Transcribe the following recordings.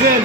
Let's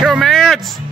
go, Mads!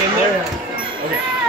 In there? Let's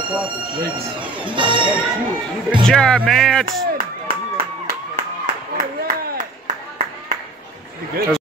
Good job, good.